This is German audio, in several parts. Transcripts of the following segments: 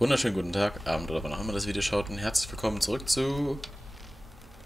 Wunderschönen guten Tag, Abend oder wann auch immer das Video schaut und herzlich willkommen zurück zu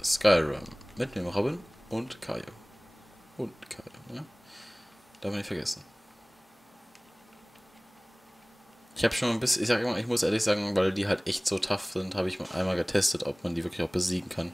Skyrim. Mit mir Robin und Kaio. Und Kaio, ne? Darf man nicht vergessen. Ich habe schon ein bisschen, ich sag immer, ich muss ehrlich sagen, weil die halt echt so tough sind, habe ich einmal getestet, ob man die wirklich auch besiegen kann.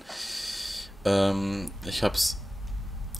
Ähm, ich habe es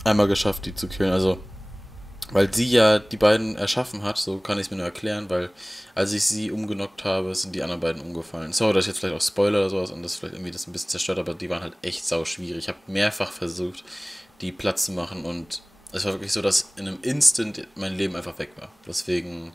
einmal geschafft, die zu killen, also weil sie ja die beiden erschaffen hat, so kann ich es mir nur erklären, weil als ich sie umgenockt habe, sind die anderen beiden umgefallen. Sorry, dass ich jetzt vielleicht auch Spoiler oder sowas und das vielleicht irgendwie das ein bisschen zerstört, aber die waren halt echt sau schwierig. Ich habe mehrfach versucht, die Platz zu machen und es war wirklich so, dass in einem Instant mein Leben einfach weg war. Deswegen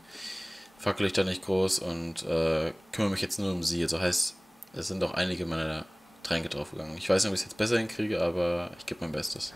fackel ich da nicht groß und äh, kümmere mich jetzt nur um sie. Also heißt, es sind auch einige meiner Tränke draufgegangen. Ich weiß nicht, ob ich es jetzt besser hinkriege, aber ich gebe mein Bestes.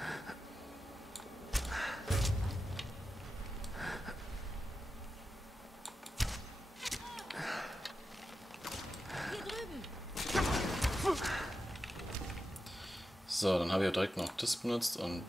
So, dann habe ich auch direkt noch das benutzt und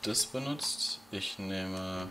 das benutzt. Ich nehme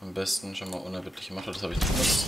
am besten schon mal unerbittliche Macht, das habe ich nicht benutzt.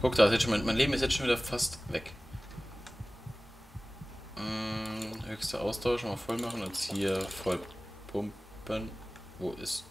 Guck da, ist jetzt schon mein, mein Leben ist jetzt schon wieder fast weg. Hm, höchste Ausdauer schon mal voll machen und hier voll pumpen. Wo ist...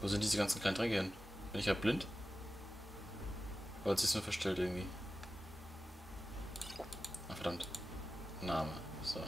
Wo sind diese ganzen kleinen Tränke hin? Bin ich ja blind? Weil es sich nur verstellt irgendwie. Ach verdammt. Name. So.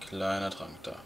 Kleiner Trank da.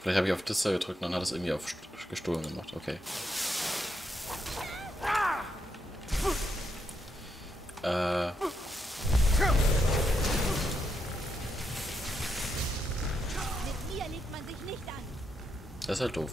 Vielleicht habe ich auf das da gedrückt und dann hat es irgendwie auf gestohlen gemacht. Okay. Äh. Das ist halt doof.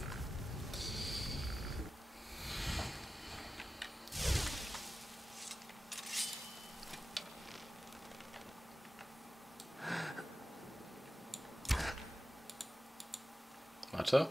Warte.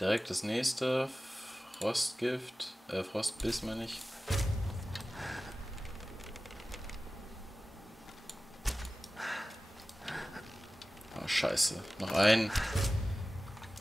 Direkt das nächste. Frostgift. Äh, Frostbiss meine ich. Oh, scheiße. Noch ein.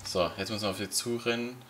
So, jetzt müssen wir auf sie zurennen.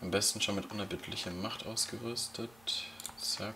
Am besten schon mit unerbittlicher Macht ausgerüstet. Zack.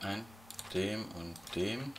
Ein, dem und dem.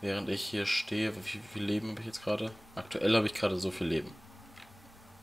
Während ich hier stehe, wie viel, Leben habe ich jetzt gerade? Aktuell habe ich gerade so viel Leben.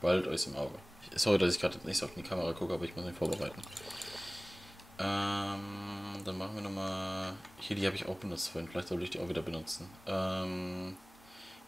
Bald euch im Auge. Sorry, dass ich gerade nicht so auf die Kamera gucke, aber ich muss mich vorbereiten. Ähm, dann machen wir nochmal... Hier, die habe ich auch benutzt vorhin. Vielleicht sollte ich die auch wieder benutzen. Ähm,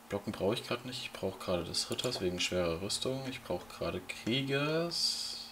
Blocken brauche ich gerade nicht. Ich brauche gerade des Ritters wegen schwerer Rüstung. Ich brauche gerade Kriegers.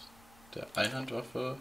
Der Einhandwaffe.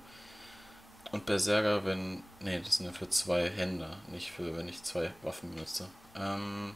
Und Berserker, wenn... Ne, das sind ja für zwei Hände, nicht für, wenn ich zwei Waffen benutze. Ähm,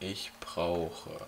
ich brauche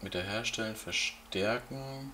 mit der Herstellen verstärken.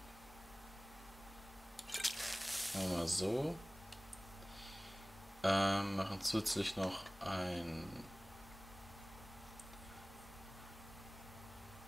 Machen wir mal so. Ähm, machen zusätzlich noch ein...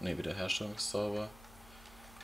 Ne, Wiederherstellungszauber.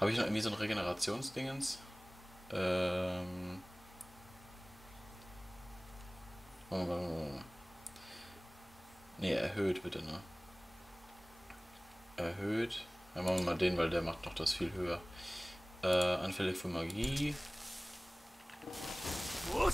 Habe ich noch irgendwie so ein Regenerationsdingens? Ähm. Ne, erhöht bitte, ne? Erhöht. Dann machen wir mal den, weil der macht noch das viel höher. Äh, anfällig für Magie. Oh,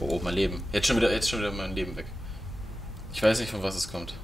oh, mein Leben. Jetzt schon wieder, jetzt schon wieder mein Leben weg. Ich weiß nicht, von was es kommt.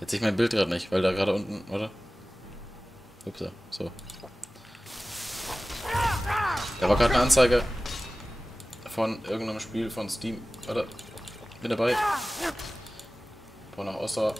Jetzt sehe ich mein Bild gerade nicht, weil da gerade unten, oder? Ups, so. Da war gerade eine Anzeige von irgendeinem Spiel von Steam. Oder? Bin dabei. Brauche noch Ausdauer.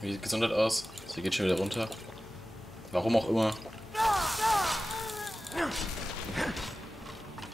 Wie sieht Gesundheit aus? Sie geht schon wieder runter. Warum auch immer.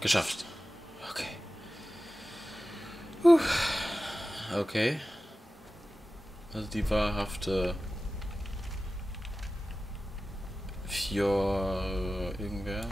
Geschafft. Okay. Puh. Okay. Also die wahrhafte Fjord irgendwer.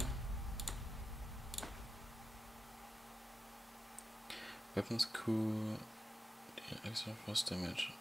Weapons. Die extra Frost Damage.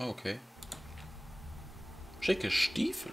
Oh, okay. Schicke Stiefel.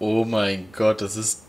Oh mein Gott, das ist.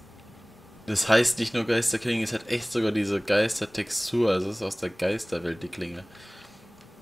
Das heißt nicht nur Geisterklinge, es hat echt sogar diese Geistertextur. Also es ist aus der Geisterwelt die Klinge.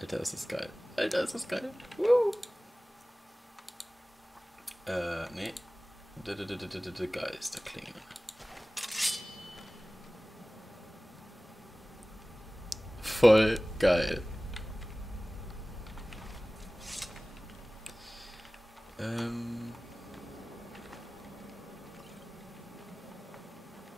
Alter, ist das geil. Alter, ist das geil. Woo. Äh, nee. Geisterklinge. Voll geil. Ähm.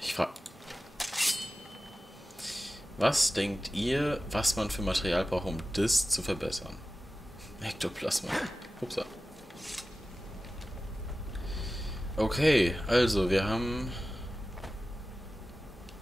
Ich frage. Was denkt ihr, was man für Material braucht, um das zu verbessern? Ektoplasma. Upsa. Okay, also wir haben.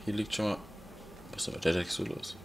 Hier liegt schon mal. Was ist denn mit der Textur los?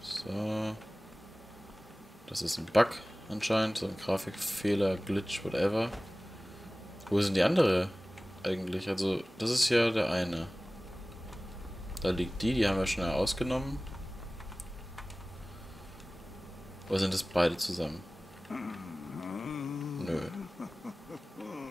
So. Das ist ein Bug anscheinend, so ein Grafikfehler, Glitch, whatever. Wo sind die andere eigentlich? Also, das ist ja der eine. Da liegt die, die haben wir schnell ausgenommen. Oder sind das beide zusammen? Nö.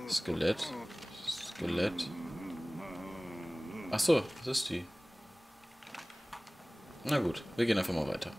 Skelett. Skelett. Achso, das ist die. Na gut, wir gehen einfach mal weiter.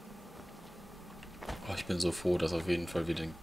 Oh, ich bin so froh, dass auf jeden Fall wir den,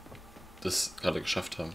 das gerade geschafft haben.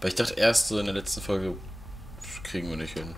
Weil ich dachte erst so in der letzten Folge, kriegen wir nicht hin.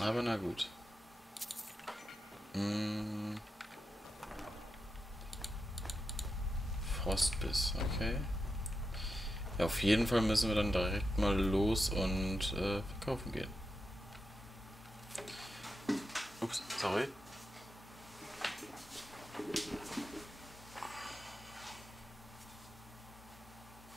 Aber na gut. Hm. Frostbiss, okay. Ja, auf jeden Fall müssen wir dann direkt mal los und äh, verkaufen gehen. Ups, sorry.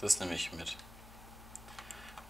Das nehme ich mit.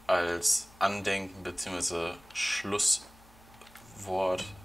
Als Andenken bzw. Schlusswort,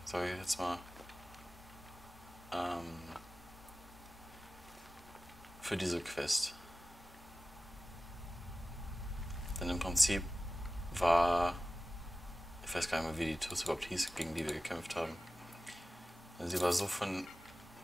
sage ich jetzt mal, ähm, für diese Quest. Denn im Prinzip war, ich weiß gar nicht mehr, wie die Tuss überhaupt hieß, gegen die wir gekämpft haben. Sie war so von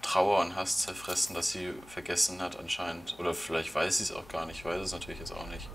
Trauer und Hass zerfressen, dass sie vergessen hat anscheinend. Oder vielleicht weiß sie es auch gar nicht, ich weiß es natürlich jetzt auch nicht.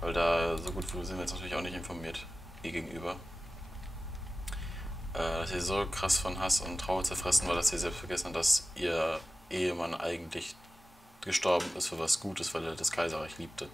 Weil da so gut sind wir jetzt natürlich auch nicht informiert, ihr gegenüber. Äh, dass sie so krass von Hass und Trauer zerfressen war, dass sie selbst vergessen hat, dass ihr Ehemann eigentlich gestorben ist für was Gutes, weil er das Kaiserreich liebte.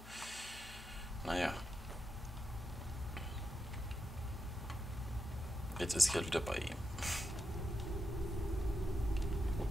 Naja. Jetzt ist sie halt wieder bei ihm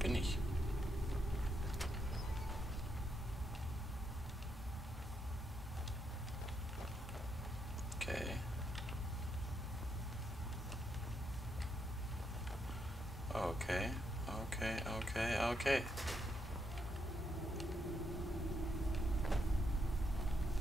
bin ich. Okay. Okay, okay, okay, okay.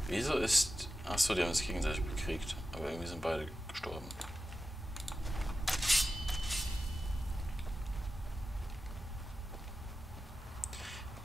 Wieso ist... Achso, die haben sich gegenseitig bekriegt. Aber irgendwie sind beide gestorben.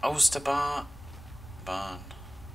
Aus der Bahn. Bahn.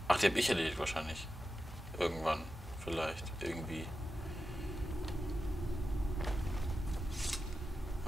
Ach, die habe ich erledigt wahrscheinlich. Irgendwann. Vielleicht. Irgendwie.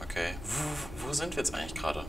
Okay. Wo, wo sind wir jetzt eigentlich gerade?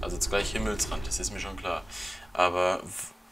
Also jetzt gleich Himmelsrand, das ist mir schon klar. Aber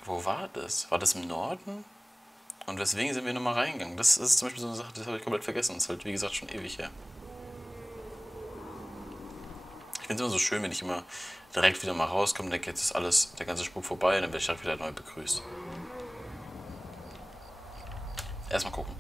wo war das? War das im Norden? Und weswegen sind wir nochmal reingegangen? Das ist zum Beispiel so eine Sache, das habe ich komplett vergessen. Das ist halt, wie gesagt, schon ewig her. Ich finde es immer so schön, wenn ich immer direkt wieder mal rauskomme denke, jetzt ist alles, der ganze Spuk vorbei und dann werde ich direkt wieder neu begrüßt. Erstmal gucken.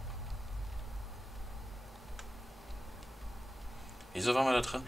Wieso waren wir da drin?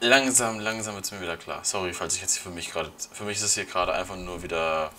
Langsam, langsam wird es mir wieder klar. Sorry, falls ich jetzt für mich gerade. Für mich ist es hier gerade einfach nur wieder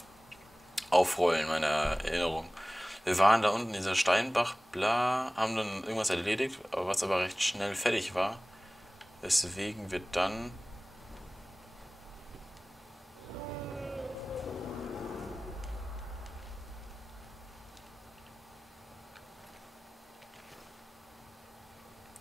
Aufrollen meiner Erinnerung. Wir waren da unten in dieser Steinbach, bla, haben dann irgendwas erledigt, was aber recht schnell fertig war. Weswegen wir dann.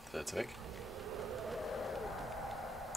Ist jetzt weg?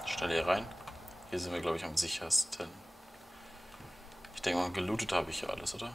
Schnell hier rein. Hier sind wir, glaube ich, am sichersten. Ich denke mal, gelootet habe ich ja alles, oder?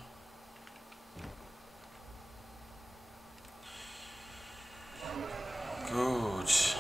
Gut.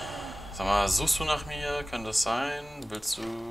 Sag mal, suchst du nach mir? Kann das sein? Willst du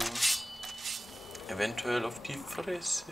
eventuell auf die Fresse?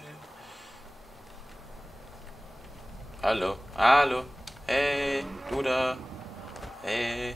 Hallo? Hallo? Hey, du da? Hey.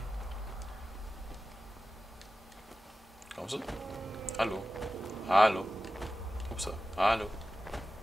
Du? Hallo? Hallo? Upsa. Hallo?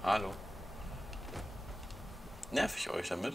Hallo? Nerv ich euch damit?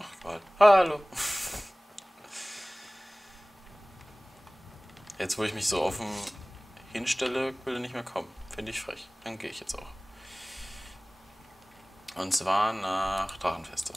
Ach Gott. Hallo? Jetzt, wo ich mich so offen hinstelle, will er nicht mehr kommen. Finde ich frech. Dann gehe ich jetzt auch. Und zwar nach Drachenfeste.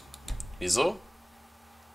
Wieso?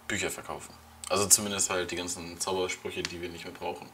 Bücher verkaufen. Also zumindest halt die ganzen Zaubersprüche, die wir nicht mehr brauchen.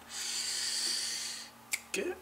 Okay.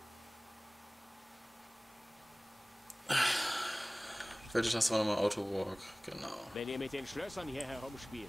Welche Taste war nochmal Autowalk? Genau. Wenn ihr mit den Schlössern hier herumspielt.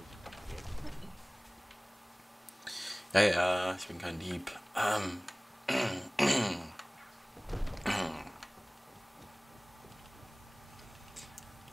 Ja, ja, ich bin kein Dieb. Ähm.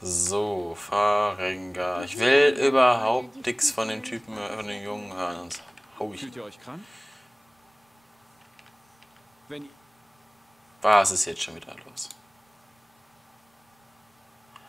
So, Farenga. Ich will überhaupt nichts von den Typen, von den Jungen hören, sonst hau ich. Fühlt ihr euch krank? Wenn Was ist jetzt schon wieder los?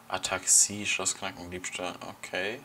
Ataxie, Schlossknacken, Diebstahl, okay.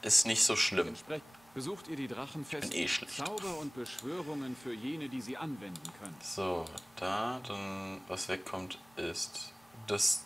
Ist nicht so schlimm. besucht ihr die Drachenfeste. Ich bin eh schlecht. Zauber und Beschwörungen für jene, die sie anwenden können. So, da, dann, was wegkommt, ist, das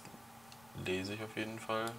lese ich auf jeden Fall.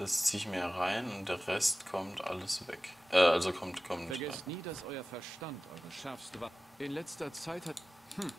Das ziehe ich mir rein und der Rest kommt alles weg. Äh, also kommt, kommt. Vergesst nie, dass euer Verstand eure schärfste Waffe. In letzter Zeit hat. Hm.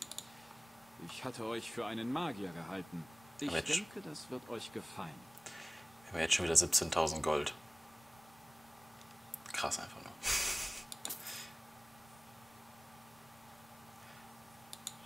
Ich hatte euch für einen Magier gehalten. Ich denke, das wird euch gefallen. Wir haben jetzt schon wieder 17.000 Gold. Krass einfach nur.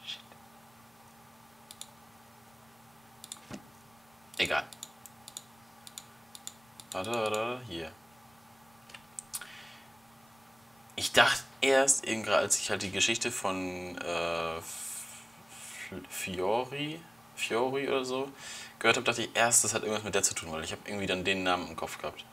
Shit. Egal. Warte, warte, hier. Ich dachte erst, gerade als ich halt die Geschichte von äh, Fiori, Fiori oder so gehört habe, dachte ich erst, das hat irgendwas mit der zu tun, weil ich habe irgendwie dann den Namen im Kopf gehabt.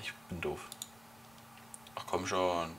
Ich bin doof. Ach komm schon.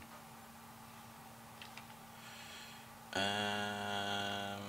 Ähm,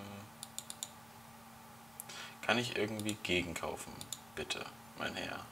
kann ich irgendwie gegenkaufen? Bitte, mein Herr.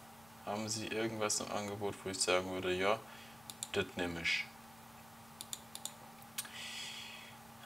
Haben Sie irgendwas im Angebot, wo ich sagen würde, ja, das nehme ich.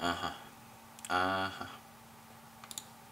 Aha. Aha.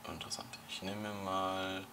Interessant. Ich nehme mal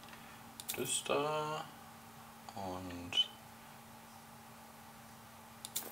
das da und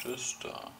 das da.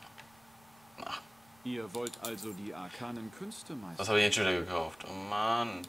Ach, Ihr wollt also die arkanen Künste was meistern. habe ich jetzt wieder gekauft? Oh Mann.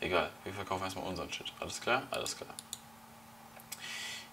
Egal, wir verkaufen erstmal unseren Shit. Alles klar? Alles klar.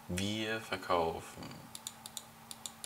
Wir verkaufen.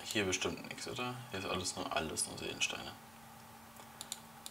Hier bestimmt nichts, oder? Hier ist alles nur alles nur Seelensteine.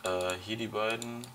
Äh, hier die beiden.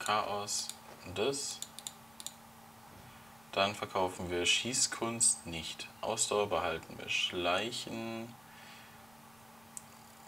Chaos und das. Dann verkaufen wir Schießkunst nicht. Ausdauer behalten wir. Schleichen.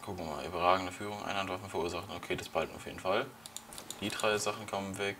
Gucken wir mal. Überragende Führung, Einhandwaffen verursachen. Okay, das behalten wir auf jeden Fall. Die drei Sachen kommen weg.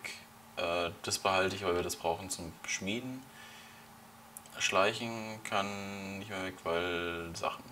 Äh, das behalte ich, weil wir das brauchen zum Schmieden. Schleichen kann nicht mehr weg, weil Sachen.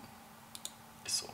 Ist so.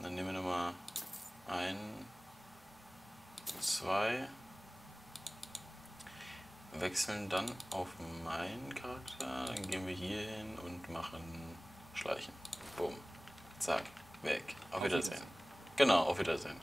Dann nehmen wir nochmal ein, zwei. Wechseln dann auf meinen Charakter. Dann gehen wir hier hin und machen Schleichen. Boom. Zack. Weg. Auf, Auf Wiedersehen. Wiedersehen. Genau, auf Wiedersehen.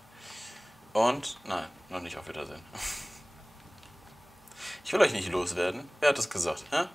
Und, nein, noch nicht auf Wiedersehen. Ich will euch nicht loswerden. Wer hat das gesagt? Hä?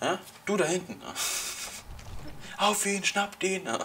Hä? Du da hinten. Auf ihn, schnappt ihn.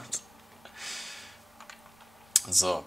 So.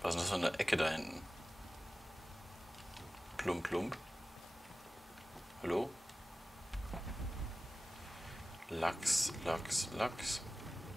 Was ist das für eine Ecke da hinten? Plump, plump. Hallo? Lachs, Lachs, Lachs.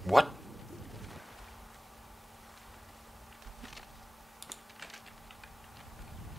What?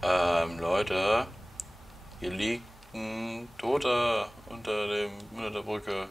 Ähm, Leute. Hier liegt ein Toter unter dem unter der Brücke.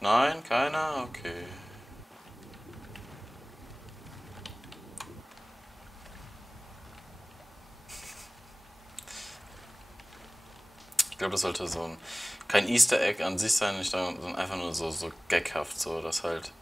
Nein, keiner? Okay. Ich glaube, das sollte so ein kein Easter Egg an sich sein, sondern einfach nur so, so gaghaft, so dass halt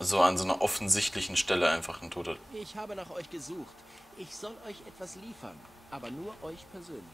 so an so einer offensichtlichen Stelle einfach ein Toter. Ich habe nach euch gesucht. Ich soll euch etwas liefern, aber nur euch persönlich.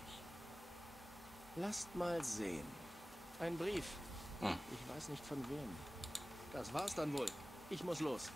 Lasst mal sehen. Ein Brief. Hm. Ich weiß nicht von wem. Das war's dann wohl. Ich muss los.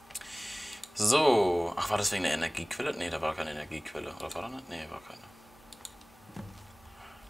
So, ach, war das wegen der Energiequelle? Nee, da war keine Energiequelle. Oder war da eine? Nee, war keine.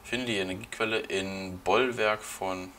Finde die Energiequelle in Bollwerk von.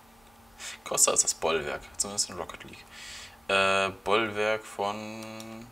Costa ist das Bollwerk, zumindest in Rocket League. Äh, Bollwerk von.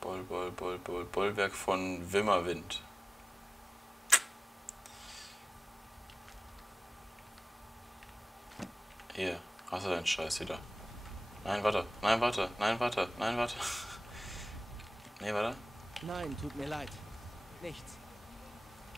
Boll, Boll, Boll, Boll, Bollwerk von Wimmerwind. Hier, hast du deinen Scheiß wieder. Nein, warte, nein, warte, nein, warte, nein, warte. Nee, warte. Nein, tut mir leid. Nichts.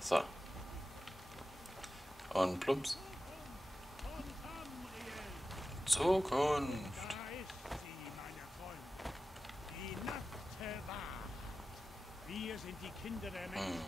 So. Und plumps. Zukunft. Da ist sie, meine Freunde. Die nackte Wahrheit. Wir sind die Kinder der Menschen. Hm.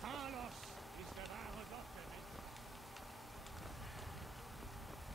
Talos ist der wahre Gott der Menschen.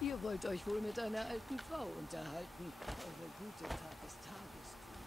Ihr wollt euch wohl mit einer alten Frau unterhalten. Eure gute Tat des Tages tun.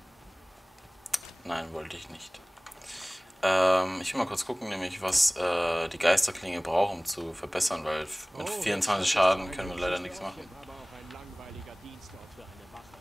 Nein, wollte ich nicht. Ähm, ich will mal kurz gucken, nämlich was äh, die Geisterklinge braucht, um zu verbessern, weil mit Oh, 24 Schaden können wir leider nichts machen. Aber auch ein langweiliger Dienstort für eine Wache.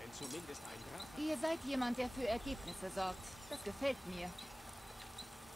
Denn zumindest ein Drache Ihr seid jemand, der für Ergebnisse sorgt. Das gefällt mir.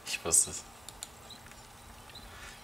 Ich wusste es.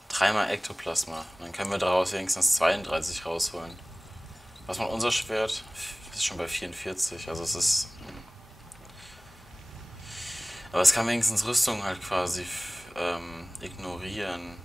Dreimal Ektoplasma. Dann können wir daraus wenigstens 32 rausholen. Was macht unser Schwert? Ist schon bei 44, also es ist. hm. Aber es kann wenigstens Rüstung halt quasi ähm, ignorieren.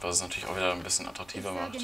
Was es natürlich auch wieder ein bisschen Ich attraktiver macht.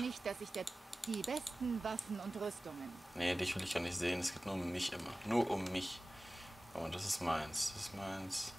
Die besten Waffen und Rüstungen. Nee, dich will ich ja nicht sehen. Es geht nur um mich immer. Nur um mich. Oh, das ist meins. Das ist meins.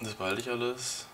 Das behalte ich alles.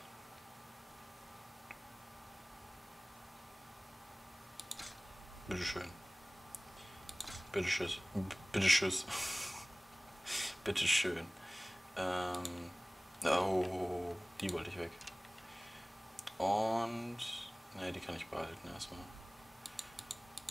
Bitteschön. Bitte tschüss. Bitte tschüss. Bitte schön. Ähm. Oh, die wollte ich weg. Und. Ne, die kann ich behalten erstmal.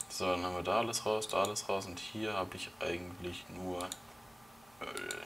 So, dann haben wir da alles raus, da alles raus und hier habe ich eigentlich nur Müll.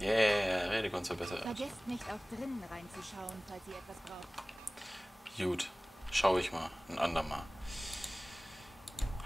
Yeah, Redekunst verbessert. Vergesst nicht auch drinnen reinzuschauen, falls ihr etwas braucht. Gut, schaue ich mal, ein andermal.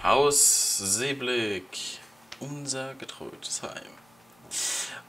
Haus Seeblick, unser getreues Heim.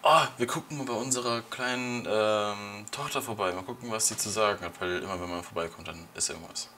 Oh, wir gucken mal bei unserer kleinen ähm, Tochter vorbei. Mal gucken, was sie zu sagen hat, weil immer wenn man vorbeikommt, dann ist irgendwas.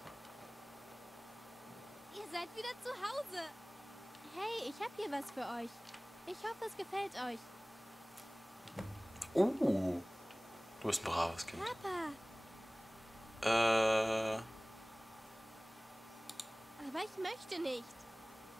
Ihr seid wieder zu Hause. Hey, ich habe hier was für euch. Ich hoffe, es gefällt euch. Uh, du bist ein braves Kind. Papa, Äh, aber ich möchte nicht.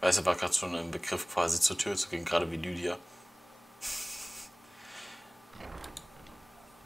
Weißt du, war gerade schon im Begriff quasi zur Tür zu gehen, gerade wie Lydia.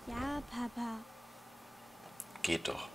Ja, Papa. Geht doch.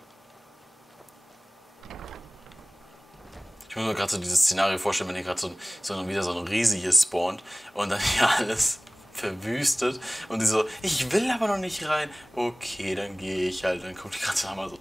Ich muss mir gerade so dieses Szenario vorstellen, wenn hier gerade so, so wieder so ein Riese hier spawnt und dann hier alles verwüstet und die so, ich will aber noch nicht rein. Okay, dann gehe ich halt. Dann kommt die gerade so einmal so.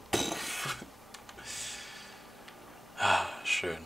ah, schön.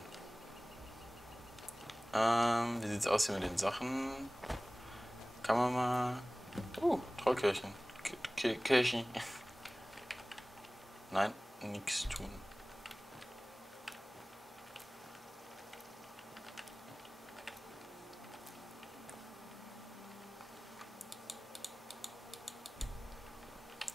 Ähm, wie sieht's aus hier mit den Sachen? Kann man mal. Oh, Trollkirchen. K Kirchen. Nein, nichts tun.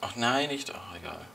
Ach nein, nicht. Ach, egal.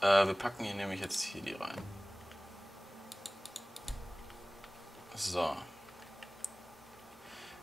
Äh, wir packen hier nämlich jetzt hier die rein. So.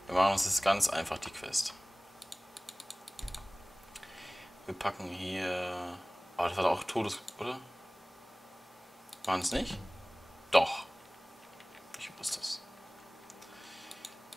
Wir machen uns jetzt ganz einfach die Quest. Wir packen hier... Oh, das war doch auch Todes... oder? Waren es nicht? Doch. Ich wusste es.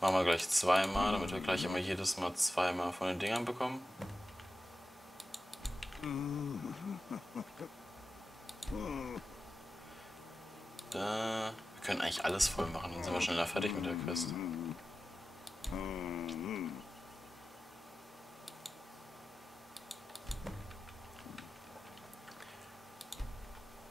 Machen wir gleich zweimal, damit wir gleich immer jedes Mal zweimal von den Dingern bekommen. Da, wir können eigentlich alles voll machen, dann sind wir schneller fertig mit der Quest.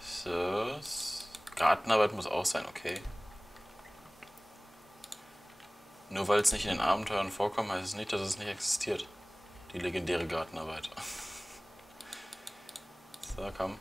So, Gartenarbeit muss auch sein, okay. Nur weil es nicht in den Abenteuern vorkommt, heißt es nicht, dass es nicht existiert. Die legendäre Gartenarbeit. so, komm.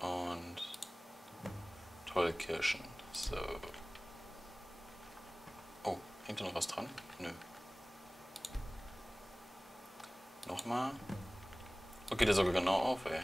Und tolle Kirschen. So. Oh, hängt da noch was dran? Nö. Nochmal. Okay, der sogar genau auf, ey.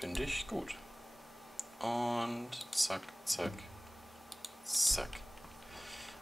Finde ich gut. Und zack, zack, zack.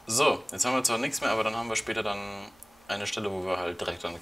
So, jetzt haben wir zwar nichts mehr, aber dann haben wir später dann eine Stelle, wo wir halt direkt dann...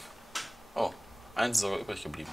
Oh, eins ist sogar übrig geblieben.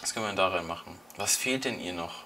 Was können wir denn da rein machen? Was fehlt denn ihr noch?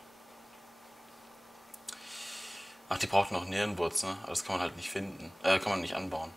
Ach, die braucht noch Nierenwurz, ne? Aber das kann man halt nicht finden. Äh, kann man nicht anbauen.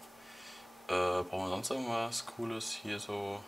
Äh, brauchen wir sonst irgendwas Cooles hier so?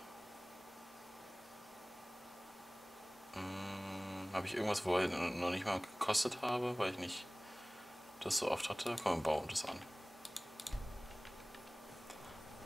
Hm, habe ich irgendwas, wo ich noch nicht mal gekostet habe, weil ich nicht das so oft hatte. Komm, wir bauen das an.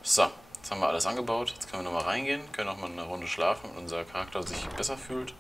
So, jetzt haben wir alles angebaut. Jetzt können wir nochmal reingehen, können nochmal eine Runde schlafen und unser Charakter sich besser fühlt.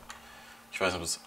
Ich weiß nicht, ob das...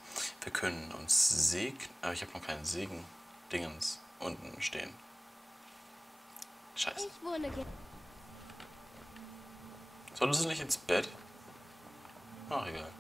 Wir können uns segnen... Aber ich habe noch keinen Segen-Dingens unten stehen. Scheiße. Solltest du nicht ins Bett? Ach, egal.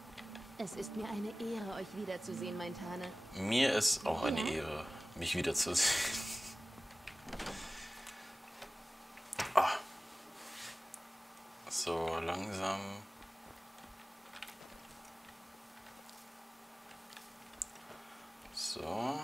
Es ist mir eine Ehre, euch wiederzusehen, mein Tane. Mir ist auch eine Ehre, mich wiederzusehen. Ah. So, langsam. So.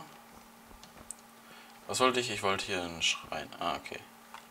Was wollte ich? Ich wollte hier einen Schrein. Ah, okay.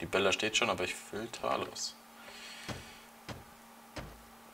Die Bella steht schon, aber ich will Talos.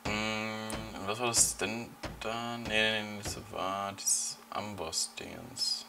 Hm, was war das denn da? Nee, nee, das war das Amboss-Dingens.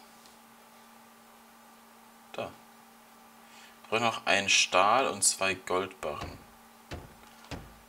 Da. Ich brauche noch einen Stahl und zwei Goldbarren.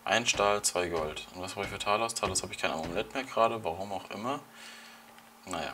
Ein Stahl, zwei Gold. Und was brauche ich für Talos? Talos habe ich kein Amulett mehr gerade, warum auch immer. Naja.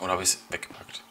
Oder habe ich es weggepackt?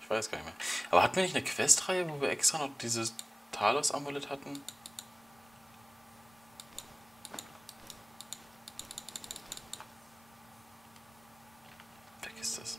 Ich weiß gar nicht mehr. Aber hatten wir nicht eine Questreihe, wo wir extra noch dieses Talos-Amulett hatten? Weg ist das.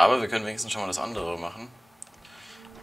Aber wir können wenigstens schon mal das andere machen.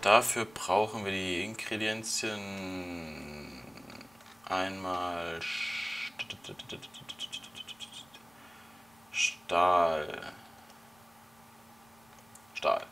Dafür brauchen wir die Ingredienzien einmal Stahl. Stahl.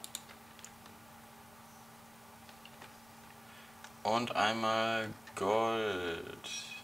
Und einmal Gold.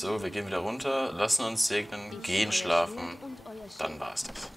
So, wir gehen wieder runter, lassen uns segnen, gehen schlafen. Dann war's das.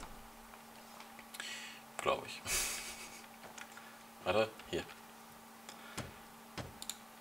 Glaube ich. Warte, hier.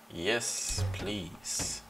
Yes, please.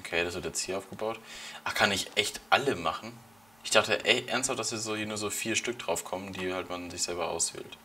Okay, das wird jetzt hier aufgebaut. Ach, kann ich echt alle machen? Ich dachte, ey, ernsthaft, dass hier, so, hier nur so vier Stück drauf kommen, die halt man sich selber auswählt.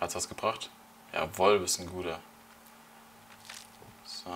Hat's was gebracht? Jawohl, bist ein guter. So.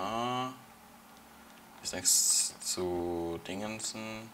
Ist nichts zu Dingensen.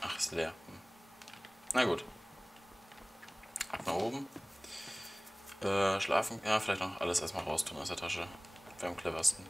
Ach, ist leer. Hm. Na gut. Ab nach oben. Äh, schlafen. Ja, vielleicht noch alles erstmal raustun aus der Tasche. Wäre am cleversten.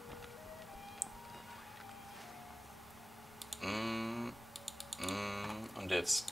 Jetzt.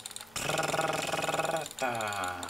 Da.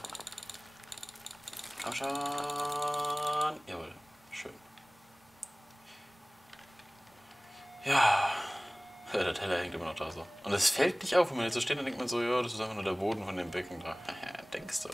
Komm schon. Jawohl. Schön. Ja. Der Teller hängt immer noch da so. Und es fällt nicht auf, wenn man jetzt so steht, dann denkt man so, ja, das ist einfach nur der Boden von dem Becken da. Denkst du.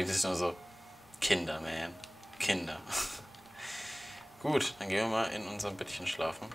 Du denkst sich nur so, Kinder, man. Kinder. Gut, dann gehen wir mal in unserem Bettchen schlafen.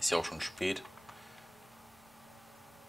Ist ja auch schon spät.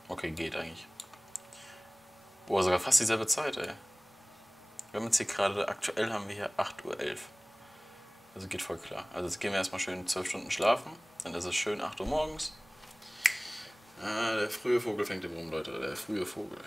Okay, geht eigentlich. Boah, sogar fast dieselbe Zeit, ey. Wir haben jetzt hier gerade, aktuell haben wir hier 8.11 Uhr. Also geht voll klar. Also jetzt gehen wir erstmal schön 12 Stunden schlafen. Dann ist es schön 8 Uhr morgens. Ah, der frühe Vogel fängt im Rum, Leute. Der frühe Vogel.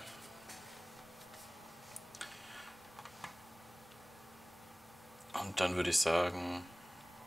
Und dann würde ich sagen,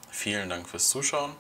vielen Dank fürs Zuschauen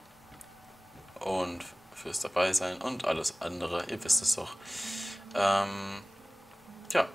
und fürs dabei sein und alles andere. Ihr wisst es doch. Ähm, ja.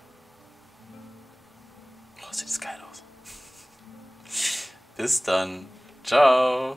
Oh, sieht das geil aus. Bis dann. Ciao.